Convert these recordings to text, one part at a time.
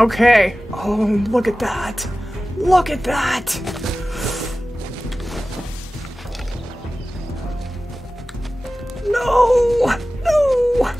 Okay. Oh, look at that. Look at that. No! No!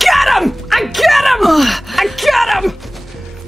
Get him! I get him! I get him!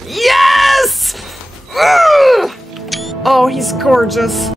Yes! Ugh! Oh, he's gorgeous.